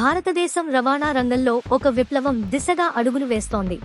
భారతదేశం రవాణా రంగంలో ఒక విప్లవం దిశగా అడుగులు వేస్తోంది.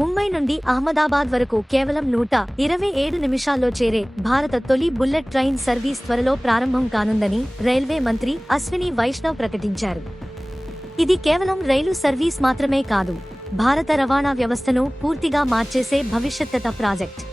ముంబై నుండి అహ్మదాబాద్ వరకు కేవలం నూట ఇరవై ఏడు నిమిషాల్లో చేరే భారత తొలి బుల్లెట్ ట్రైన్ సర్వీస్ త్వరలో ప్రారంభం కానుందని రైల్వే మంత్రి అశ్విని వైష్ణవ్ ప్రకటించారు. ఇది కేవలం రైలు సర్వీస్ మాత్రమే కాదు భారత రవాణా వ్యవస్థను పూర్తిగా మార్చేసే భవిష్యత్తత ప్రాజెక్ట్.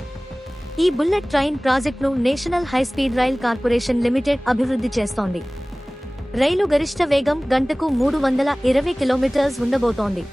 ఈ బుల్లెట్ ట్రైన్ ప్రాజెక్టును national high speed rail corporation limited అభివృద్ధి చేస్తోంది. రైలు గరిష్ట వేగం గంటకు మూడు వందల ఇరవై కిలోమీటర్స్ ఉండబోతోంది.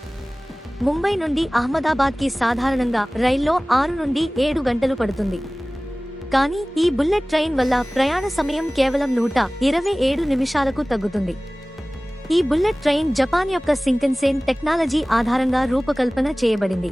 ముంబై నుండి అహ్మదాబాద్కి సాధారణంగా రైల్లో ఆరు నుండి ఏడు గంటలు పడుతుంది. కానీ ఈ బుల్లెట్ ట్రైన్ వల్ల ప్రయాణ సమయం కేవలం నూట ఇరవై ఏడు నిమిషాలకు తగ్గుతుంది. ఈ బుల్లెట్ ట్రైన్ జపాన్ యొక్క సింకన్సేన్ టెక్నాలజీ ఆధారంగా రూపకల్పన చేయబడింది.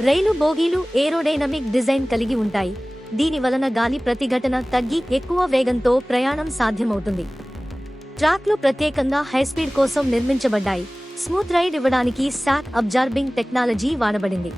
రైలు బోగీలు ఏరోడైనమిక్ డిజైన్ కలిగి ఉంటాయి. దీని వలన గాలి ప్రతిఘటన తగ్గి ఎక్కువ వేగంతో ప్రయాణం సాధ్యమవుతుంది. ట్రాక్లు ప్రత్యేకంగా హైస్పీడ్ కోసం నిర్మించబడ్డాయి. స్మూత్ రైడ్ ఇవ్వడానికి సాక్ అబ్జార్బింగ్ టెక్నాలజీ వాడబడింది.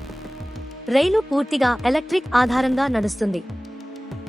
రైలు పూర్తిగా ఎలక్ట్రిక్ ఆధారంగా నడుస్తుంది.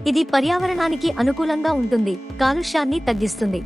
ఇది పర్యావరణానికి అనుకూలంగా ఉంటుంది కాలుష్యాన్ని తగ్గిస్తుంది.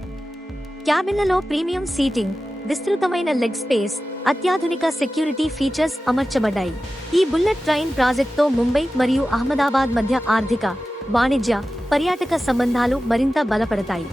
క్యాబిన్లలో ప్రీమియం సీటింగ్ విస్తృతమైన లెగ్ స్పేస్ అత్యాధునిక సెక్యూరిటీ ఫీచర్స్ అమర్చబడ్డాయి. ఈ బుల్లెట్ ట్రైన్ ప్రాజెక్ట్తో ముంబై మరియు అహ్మదాబాద్ మధ్య ఆర్థిక వాణిజ్య పర్యాటక సంబంధాలు మరింత బలపడతాయి.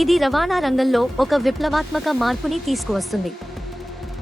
ఇది రవాణా రంగంలో ఒక విప్లవాత్మక మార్పుని తీసుకువస్తుంది.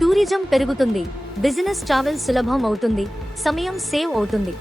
టూరిజం పెరుగుతుంది బిజినెస్ ట్రావెల్ సులభం అవుతుంది సమయం సేవ్ అవుతుంది.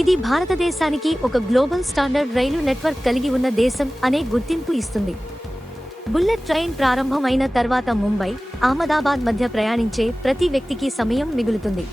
ఇది భారతదేశానికి ఒక గ్లోబల్ స్టాండర్డ్ రైలు నెట్వర్క్ కలిగి ఉన్న దేశం అనే గుర్తింపు ఇస్తుంది. బుల్లెట్ ట్రైన్ ప్రారంభమైన తర్వాత ముంబై అహ్మదాబాద్ మధ్య ప్రయాణించే ప్రతి వ్యక్తికి సమయం మిగులుతుంది.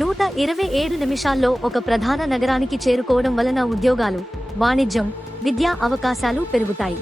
నూట ఇరవై ఏడు నిమిషాల్లో ఒక ప్రధాన నగరానికి చేరుకోవడం వలన ఉద్యోగాలు వాణిజ్యం విద్యా అవకాశాలు పెరుగుతాయి.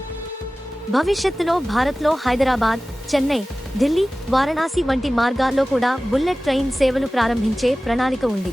భవిష్యత్తులో భారత్లో హైదరాబాద్ చెన్నై ఢిల్లీ వారణాసి వంటి మార్గాల్లో కూడా బుల్లెట్ ట్రైన్ సేవలు ప్రారంభించే ప్రణాళిక ఉంది.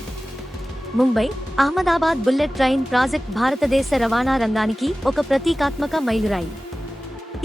Mumbai Ahmedabad bullet train project భారతదేశ రవాణా రంగానికి ఒక ప్రతీకాత్మక మైలురాయి.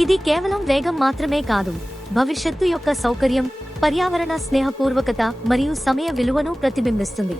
ఇది కేవలం వేగం మాత్రమే కాదు భవిష్యత్తు యొక్క సౌకర్యం పర్యావరణ స్నేహపూర్వకత మరియు సమయ విలువను ప్రతిబింబిస్తుంది.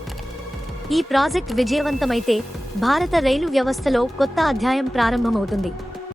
ఈ ప్రాజెక్ట్ విజయవంతమైతే భారత రైలు వ్యవస్థలో కొత్త అధ్యాయం ప్రారంభమవుతుంది.